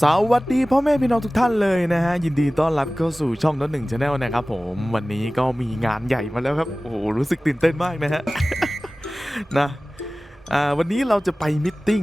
สวัสดีพ่อแม่พี่น้องทุกท่านเลยนะฮะ ยินดีต้อนรับเข้าสู่ช่องน้นหนึ่งชาแนลนะครับผมวันนี้ก็มีงานใหญ่มาแล้วครับ โอ้โห รู้สึกตื่นเต้นมากนะฮะ นะอ่าวันนี้เราจะไปมิทติ้ง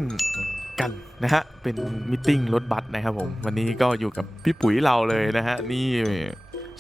กันนะฮะ เป็นมิทติ้งรถบัสนะครับผม วันนี้ก็อยู่กับพี่ปุ๋ยเราเลยนะฮะ นี่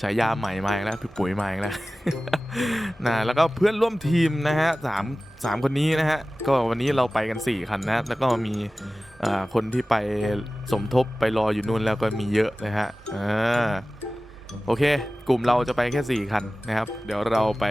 ฉายาใหม่มาอีกแล้วพี่ปุ๋ยมาอีกแล้วนะแล้วก็เพื่อนร่วมทีมนะฮะสามสามคนนี้นะฮะ ก็วันนี้เราไปกัน 4 คันนะ แล้วก็มี คนที่ไปสมทบไปรออยู่นู่นแล้วก็มีเยอะนะฮะอ่าโอเค กลุ่มเราจะไปแค่ 4 คันนะครับ เดี๋ยวเราไป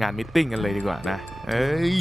งานมิทติ้งกันเลยดีกว่านะ เอ้ย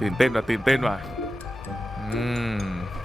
ตื่นเต้นว่ะตื่นเต้นว่ะ อืม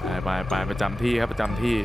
ไปไปไปประจำที่ครับประจำที่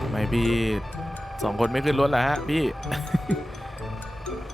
ทำไมพี่สองคนไม่ขึ้นรถล่ะฮะพี่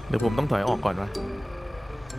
เดี๋ยวผมต้องถอยออกก่อนวะ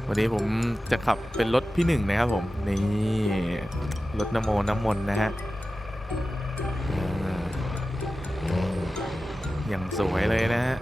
วันนี้ผมจะขับเป็นรถพี่หนึ่งนะครับผม นี่ รถนโมน้ำมนต์นะฮะอ่าอย่างสวยเลยนะฮะ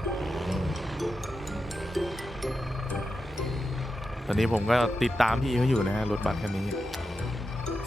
ตอนนี้ผมก็ติดตามพี่เขาอยู่นะฮะ รถบัสคันนี้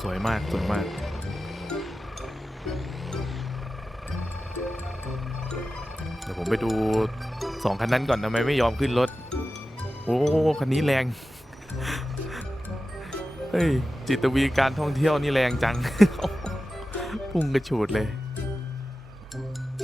สวยมาก สวยมากเดี๋ยวผมไปดูสองคันนั้นก่อนทำไมไม่ยอมขึ้นรถ โอ้คันนี้แรง เฮ้ย จิตวีการท่องเที่ยวนี่แรงจัง พุ่งกระฉูดเลย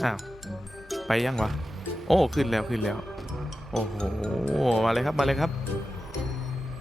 อ้าว ไปยังวะ โอ้ ขึ้นแล้วขึ้นแล้ว โอ้โห มาเลยครับมาเลยครับ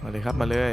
มาเลยครับมาเลย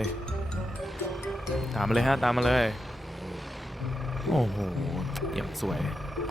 ตามมาเลยฮะตามมาเลย โอ้โหอย่างสวย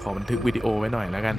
ขอบันทึกวิดีโอไว้หน่อยแล้วกัน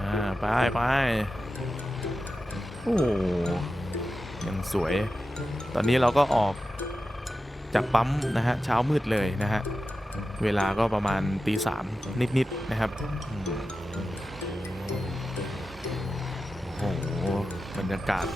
อ่า ไปไป โอ้ยังสวย ตอนนี้เราก็ออกจากปั๊มนะฮะเช้ามืดเลยนะฮะ เวลาก็ประมาณตีสามนิดๆนะครับโอ้โหบรรยากาศ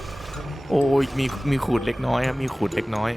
โอ้ยมีมีขูดเล็กน้อยครับมีขูดเล็กน้อย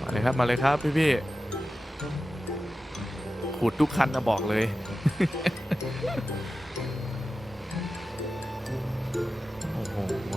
มาเลยครับมาเลยครับพี่พี่ๆขูดทุกคันนะบอกเลย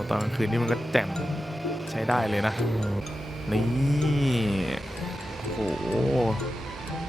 ตอนกลางคืนนี่มันก็แจ่มใช้ได้เลยนะ นี่โอ้โห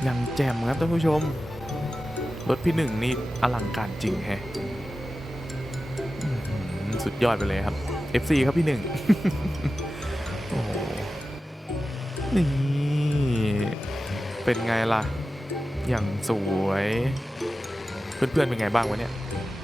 ยังแจ่มครับท่านผู้ชม รถพี่หนึ่งนี่อลังการจริงแฮะสุดยอดไปเลยครับ FC ครับพี่หนึ่งโอ้นี่เป็นไงล่ะ อย่างสวย เพื่อนๆเป็นไงบ้างวะเนี่ย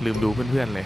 ลืมดูเพื่อนๆเลย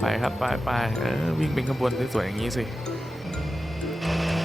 ไปครับไปไปเออวิ่งเป็นขบวนสวยๆอย่างนี้สิ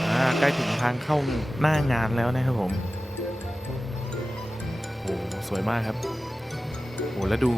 อ่าใกล้ถึงทางเข้าหน้างานแล้วนะครับผมโอ้สวยมากครับโอ้แล้วดู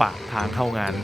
ปากทางเข้างาน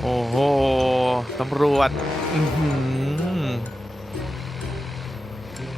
โอ้โหตำรวจ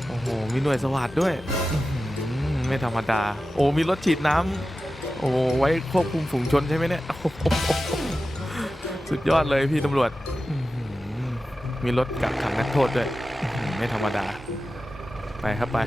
โอ้โหมีหน่วยสวัสดด้วยไม่ธรรมดา โอ้มีรถฉีดน้ำ โอ้ไว้ควบคุมฝูงชนใช่ไหมเนี่ยสุดยอดเลยพี่ตำรวจ มีรถกักขังนักโทษด้วย ไม่ธรรมดา ไปครับไป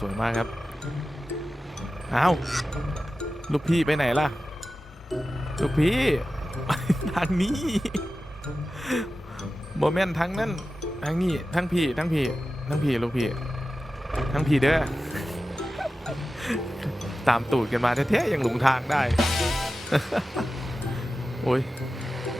สวยมากครับ อ้าว ลูกพี่ไปไหนล่ะ ลูกพี่ ทางนี้โมเมนต์ทั้งนั้นทางนี้ทั้งพี่ทั้งพี่ทั้งพี่ลูกพี่ ทั้งผีเด้อ ตามตูดกันมาแท้ๆยังหลงทางได้ โอ้ย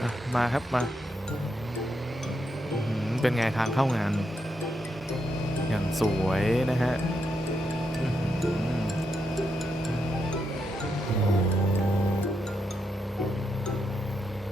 อมาครับมา เป็นไงทางเข้างาน อย่างสวยนะฮะ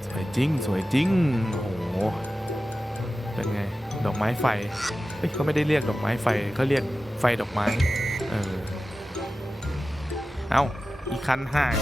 สวยจริง สวยจริง โอ้โห เป็นไง ดอกไม้ไฟเอ้ยเขาไม่ได้เรียกดอกไม้ไฟเขาเรียก ไฟดอกไม้ เออ เอาอีกคันหาย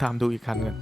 ตามดูอีกคันกัน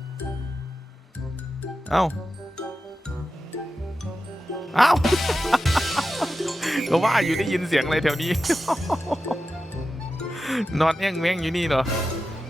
เอาเอาก็ว่าอยู่ได้ยินเสียงอะไรแถวนี้ นอนแอ่งแม่งอยู่นี่เหรอ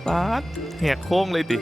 ป๊าดแหกโค้งเลยดิ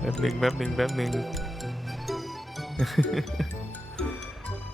แป๊บหนึ่งแป๊บหนึ่งแป๊บหนึ่ง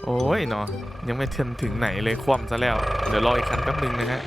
โอ้ยเนาะยังไม่ทันถึงไหนเลยคว่ำซะแล้ว เดี๋ยวรออีกคันแป๊บนึงนะฮะ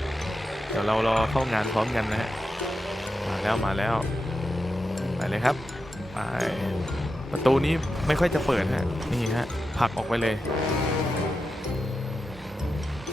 เดี๋ยวเรารอเข้างานพร้อมกันนะฮะ มาแล้วมาแล้ว ไปเลยครับ ไป ประตูนี้ไม่ค่อยจะเปิดฮะ นี่ฮะผลักออกไปเลย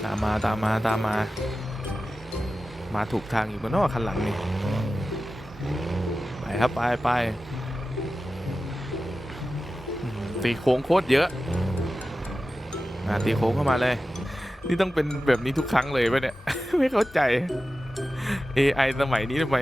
ตามมาตามมาตามมา มาถูกทางอยู่บนนอกคันหลังนี่ ไปครับไปไปตีโค้งโคตรเยอะ อะตีโค้งเข้ามาเลย นี่ต้องเป็นแบบนี้ทุกครั้งเลยปะเนี่ย ไม่เข้าใจ AI สมัยนี้ทำไม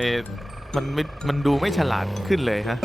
มันไม่มันดูไม่ฉลาดขึ้นเลยฮะ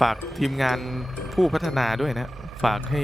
ฝากทีมงานผู้พัฒนาด้วยนะ ฝากให้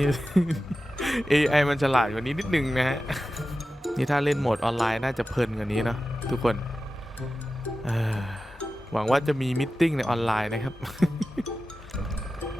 AI มันฉลาดกว่านี้นิดนึงนะฮะ นี่ถ้าเล่นโหมดออนไลน์น่าจะเพลินกว่านี้เนอะทุกคนหวังว่าจะมีมิทติ้งในออนไลน์นะครับ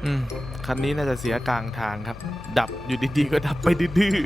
อืมคันนี้น่าจะเสียกลางทางครับ ดับอยู่ดีๆก็ดับไปดื้อ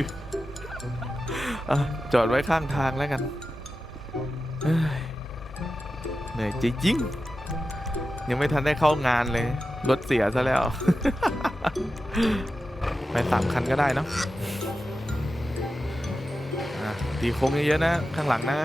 ๆจอดไว้ข้างทางแล้วกันเอ้ยเหนื่อยจริงๆยังไม่ทันได้เข้างานเลย รถเสียซะแล้ว ไปสามคันก็ได้เนาะตีโค้งเยอะๆนะ ข้างหลังนะ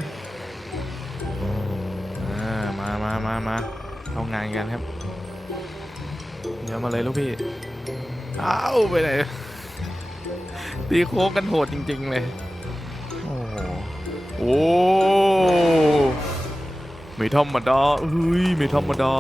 มามามามาเข้างานกันครับ เดี๋ยวมาเลยลูกพี่ อ้าวไปไหน ตีโค้งกันโหดจริง ๆ เลย โอ้โหโอ้ไม่ธรรมดาเฮ้ยไม่ธรรมดา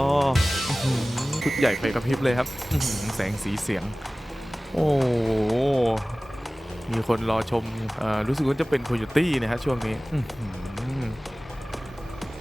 อื้อหือชุดใหญ่ไฟกระพริบเลยครับ แสงสีเสียง โอ้มีคนรอชมอรู้สึกว่าจะเป็นโคโยตี้นะฮะช่วงนี้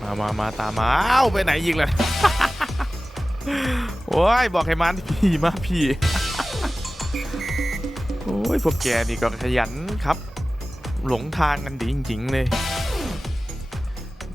มามามาตามมาอ้าวไปไหนยิงเลย โอ้ยบอกให้มันพี่มาพี่ โอ้ยพวกแกนี่ก็ขยันครับ หลงทางกันดีจริง ๆ เลย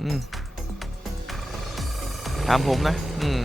อืมตามผมนะ อืม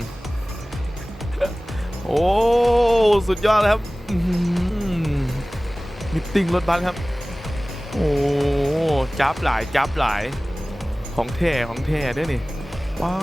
โอ้ สุดยอดเลยครับมิตติ้งรถบัสครับ โอ้จับหลายจับหลาย ของแท้ของแท้ด้วยนี่ป๊า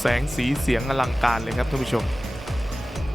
แสงสีเสียงอลังการเลยครับท่านผู้ชม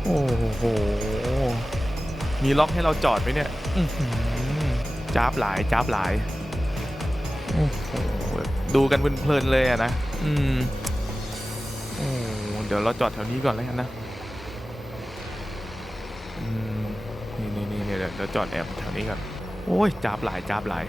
โอ้โห มีล็อกให้เราจอดไหมเนี่ยอื้อหือจ้าบหลายจ้าบหลายโอ้โหดูกันเพลินๆเลยอะนะ อืมโอ้เดี๋ยวเราจอดแถวนี้ก่อนแล้วกันนะอืมนี่นี่นี่เดี๋ยวเดี๋ยวจอดแอบแถวนี้ก่อน โอ้ยจ้าบหลายจ้าบหลาย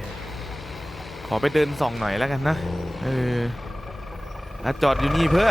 ขอไปเดินส่องหน่อยแล้วกันนะ เอออะจอดอยู่นี่เพื่อ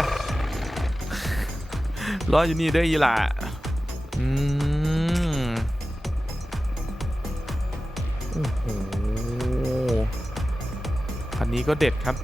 รออยู่นี่เด้ออีหล่ะอืมโอ้โหคันนี้ก็เด็ดครับ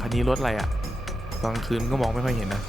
คันนี้รถอะไรอะ่ะกลางคืนก็มองไม่ค่อยเห็นนะ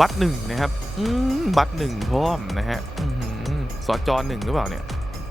บัตหนึ่งนะครับอืมบัตหนึ่งพร้อมนะฮะอื้อหือสอจอหนึ่งหรือเปล่าเนี่ย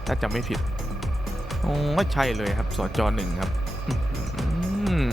ถ้าจำไม่ผิดโอ้ไม่ใช่เลยครับสอจอหนึ่งครับอื้อหือ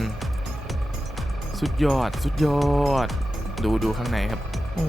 สุดยอด สุดยอด ดูดูข้างในครับ โอ้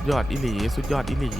ดยอดอิหลีสุดยอดอิหลี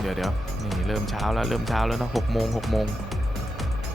เดี๋ยวเดี๋ยวนี่เริ่มเช้าแล้วเริ่มเช้าแล้วนะหกโมงหกโมง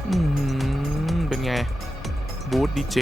อืมเป็นไง บูธดีเจ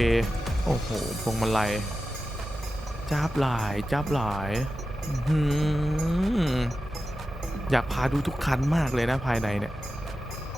โอ้โหพวงมาลัยจับหลายจับหลายอื้อหืออยากพาดูทุกคันมากเลยนะภายในเนี่ย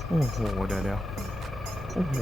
โอ้โห เดี๋ยวเดี๋ยวโอ้โห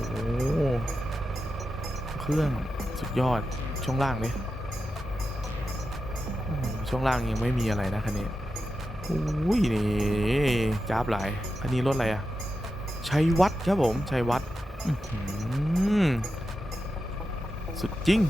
เครื่องสุดยอดช่วงล่างนี่ ช่วงล่างยังไม่มีอะไรนะคันนี้อุ้ยนี่จ้าบหลายคันนี้รถอะไรอะชัยวัดครับผมชัยวัดสุดจริง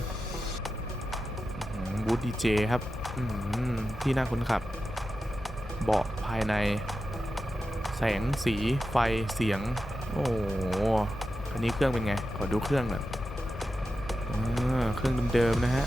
บูธดีเจครับที่นั่งคนขับ เบาะภายใน แสงสีไฟเสียง โอ้โหอันนี้เครื่องเป็นไง ขอดูเครื่องหน่อยเครื่องเดิมๆนะฮะ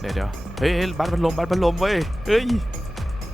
เดี๋ยวเดี๋ยวเฮ้ยบัตรพัดลมบัตรพัดลมเว้ยเฮ้ย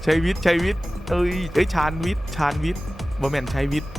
ชัยวิทย์ชัยวิทย์เอ้ยเอ้ยชาญวิทย์ชาญวิทย์บอแมนชัยวิทย์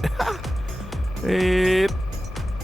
เอ๊ะ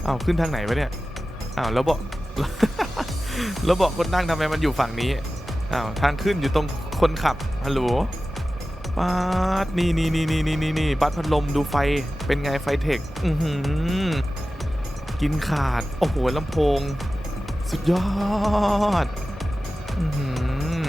อ้าวขึ้นทางไหนวะเนี่ยอ้าวแล้วเบอกแล้วเบอกคนนั่งทำไมมันอยู่ฝั่งนี้อ้าวทางขึ้นอยู่ตรงคนขับฮัลโหลปัดนี่นี่นี่นี่นี่นี่นี่ปัดพัดลมดูไฟเป็นไงไฟเทคอือหือกินขาด โอ้โหลำโพง สุดยอด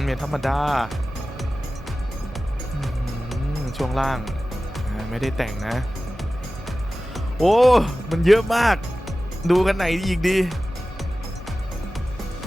เมียธรรมดาช่วงล่างไม่ได้แต่งนะ โอ้ มันเยอะมาก ดูกันไหนอีกดี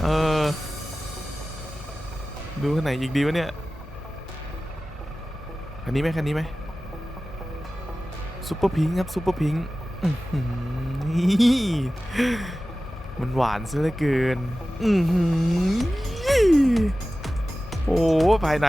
เออ ดูคันไหนอีกดีวะเนี่ยคันนี้ไหมคันนี้ไหมซุปเปอร์พิงค์ครับซุปเปอร์พิงค์มันหวานซะเหลือเกิน อือหือ โอ้ภายใน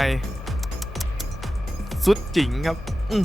สุดจริงครับ อื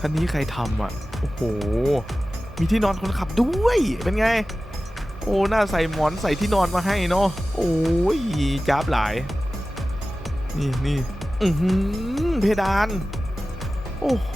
คันนี้ใครทำอะ โอ้โห มีที่นอนคนขับด้วย เป็นไง โอ้หน่าใส่หมอนใส่ที่นอนมาให้เนาะ โอ้ยจ้าบหลาย นี่นี่อือหือเพดาน โอ้โห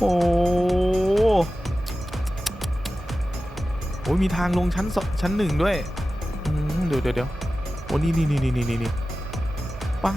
โอ้ยมีทางลงชั้นสองชั้นหนึ่งด้วย เดี๋ยวเดี๋ยวเดี๋ยวโอ้นี่นี่นี่นี่นี่นี่นี่ป๊า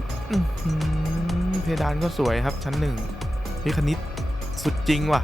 ดเพดานก็สวยครับชั้นหนึ่งพี่คณิตสุดจริงว่ะ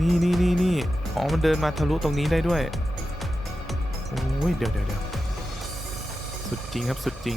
นี่นี่นี่นี่อ๋อมันเดินมาทะลุตรงนี้ได้ด้วยโอ้ยเดี๋ยวเดี๋ยวเดี๋ยวสุดจริงครับสุดจริง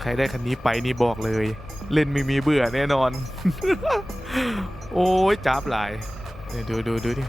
ใครได้คันนี้ไปนี่บอกเลย เล่นไม่มีเบื่อแน่นอน โอ้ยจับหลายเดี๋ยวดูดูดูดิ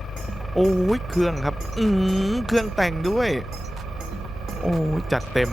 โอ้ยเครื่องครับ อืมเครื่องแต่งด้วย โอ้จัดเต็ม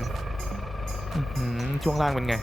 ช่วงล่างเป็นไง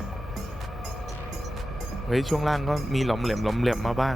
เฮ้ยช่วงล่างก็มีหลอมเหลมหลอมเหลมมาบ้าง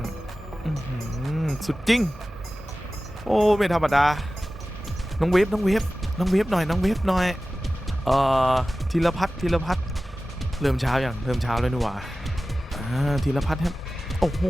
สุดจริง โอ้ไม่ธรรมดา น้องเวฟน้องเวฟน้องเวฟหน่อยน้องเวฟหน่อย เอ่อธีรพัฒน์ธีรพัฒน์เริ่มเช้าอย่างเริ่มเช้าแล้วนี่หว่าธีรพัฒน์ครับ โอ้โห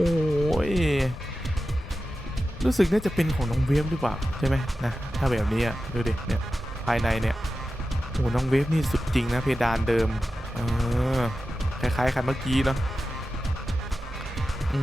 รู้สึกน่าจะเป็นของน้องเวฟหรือเปล่า ใช่ไหมนะถ้าแบบนี้อะดูดิเนี่ยภายในเนี่ย โอ้น้องเวฟนี่สุดจริงนะเพดานเดิม เออ คล้ายๆคันเมื่อกี้เนาะ อื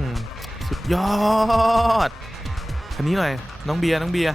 ม สุดยอด คันนี้หน่อย น้องเบียร์น้องเบียร์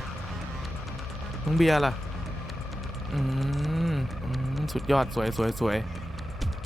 น้องเบียร์ล่ะ อืมอืมสุดยอดสวยสวยสวย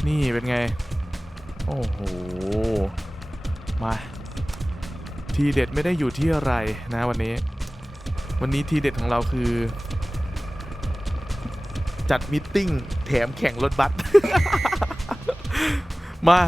นี่เป็นไง โอ้โห มา ทีเด็ดไม่ได้อยู่ที่อะไรนะวันนี้ วันนี้ทีเด็ดของเราคือ จัดมิทติ้งแถมแข่งรถบัส มา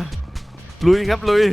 ลุยครับลุย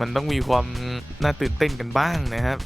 มันต้องมีความน่าตื่นเต้นกันบ้างนะครับ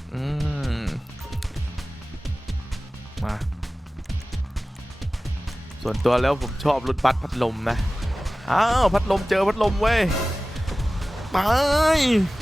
มมา ส่วนตัวแล้วผมชอบรถบัสพัดลมนะ อ้าว พัดลมเจอพัดลมเว้ยไป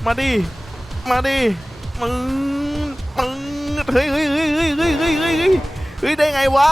มาดิ มาดิมึงมึงเฮ้ยเฮ้ยเฮ้ยเฮ้ยเฮ้ยเฮ้ยเฮ้ย เฮ้ยได้ไงวะ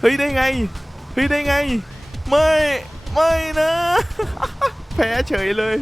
เฮ้ยได้ไง เฮ้ยได้ไง ไม่ ไม่นะ แพ้เฉยเลย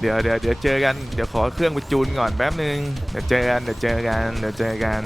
เดี๋ยวเดี๋ยวเดี๋ยวเจอกัน เดี๋ยวขอเครื่องไปจูนก่อนแป๊บนึง เดี๋ยวเจอกัน เดี๋ยวเจอกัน เดี๋ยวเจอกัน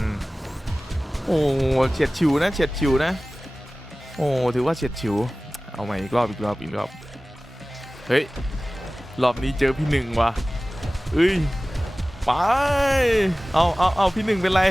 โอ้เฉียดฉิวนะเฉียดฉิวนะ โอ้ถือว่าเฉียดฉิว เอาใหม่อีกรอบอีกรอบอีกรอบ เฮ้ย รอบนี้เจอพี่หนึ่งว่ะเอ้ย ไป เอาเอาเอาพี่หนึ่งเป็นไร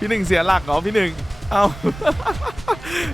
พี่หนึ่งเสียหลักเหรอพี่หนึ่งเอา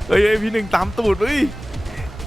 เฮ้ยพี่หนึ่งตามตูดเฮ้ย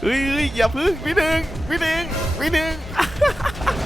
เฮ้ยอย่าพึ่งพี่หนึ่งพี่หนึ่งพี่หนึ่ง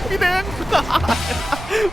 พี่หนึ่ง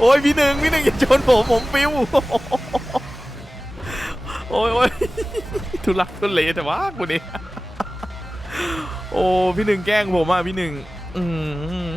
โอ้ยพี่หนึ่งพี่หนึ่งอย่าชนผมผมปิวโอ้ยโอ้ยทุลักทุเลแต่ว่ากูเนี่ยโอ้พี่หนึ่งแกล้งผมอะพี่หนึ่งอืม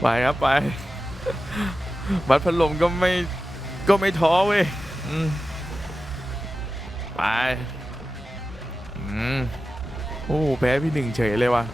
ไปครับไป บัตรพัดลมก็ไม่ก็ไม่ท้อเว้ย อืมไปอืมโอ้แพ้พี่หนึ่งเฉยเลยว่ะ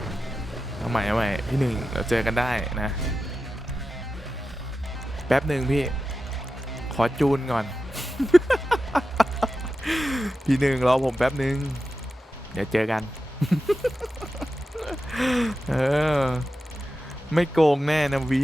เอาใหม่เอาใหม่พี่หนึ่งเราเจอกันได้นะ แป๊บหนึ่งพี่ ขอจูนก่อน พี่หนึ่งรอผมแป๊บหนึ่งเดี๋ยวเจอกัน เออ ไม่โกงแน่นะวิ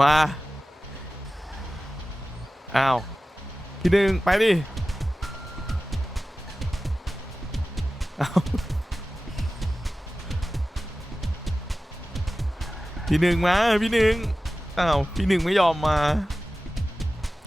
มา อ้าวพี่หนึ่งไปดิอ้าวพี่หนึ่งมาพี่หนึ่งอ้าวพี่หนึ่งไม่ยอมมา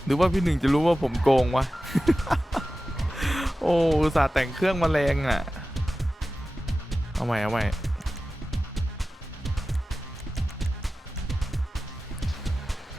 หรือว่าพี่หนึ่งจะรู้ว่าผมโกงวะ โอ้สาแต่งเครื่องมาแรงอะ เอาใหม่เอาใหม่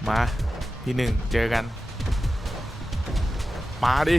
มาพี่หนึ่งเจอกัน มาดิ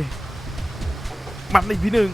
มันดิพี่หนึ่ง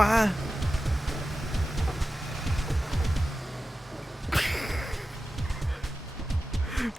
มา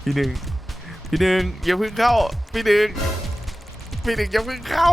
พี่หนึ่งพี่หนึ่งอย่าเพิ่งเข้า พี่หนึ่งพี่หนึ่งอย่าเพิ่งเข้า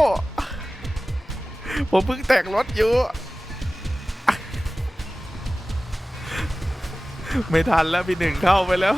ผมเพิ่งแต่งรถอยู่ ไม่ทันแล้วพี่หนึ่งเข้าไปแล้ว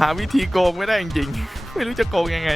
หาวิธีโกงไม่ได้จริงๆ ไม่รู้จะโกงยังไง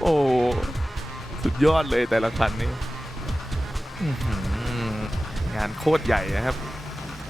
โอ้ สุดยอดเลยแต่ละคันนี่งานโคตรใหญ่นะครับ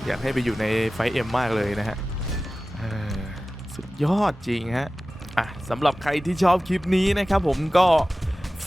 อยากให้ไปอยู่ในไฟเอ็มมากเลยนะฮะสุดยอดจริงฮะอะสำหรับใครที่ชอบคลิปนี้นะครับผมก็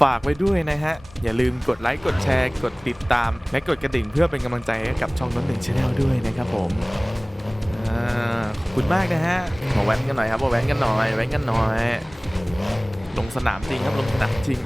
ฝากไว้ด้วยนะฮะ อย่าลืมกดไลค์กดแชร์ กดติดตาม และกดกระดิ่งเพื่อเป็นกำลังใจให้กับช่องน้นหนึ่งชาแนลด้วยนะครับผมขอบคุณมากนะฮะมาแว้นกันหน่อยครับมาแว้นกันหน่อยแว้นกันหน่อย สนามจริงครับลงสนามจริง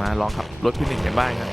มาลองขับรถพี่หนึ่งกันบ้างครับ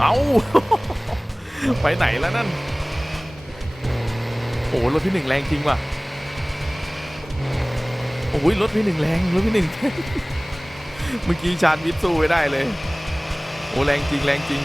เอาไปไหนแล้วนั่น โอ้รถพี่หนึ่งแรงจริงว่ะโอ้ยรถพี่หนึ่งแรงรถพี่หนึ่งเมื่อกี้ชาญวิทสู้ไม่ได้เลย โอ้แรงจริงแรงจริง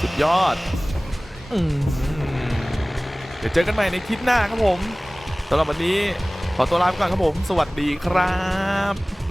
สุดยอด อื ดี๋ยวเจอกันใหม่ในคลิปหน้าครับผมสำหรับวันนี้ขอตัวลาไปก่อนครับผม สวัสดีครับ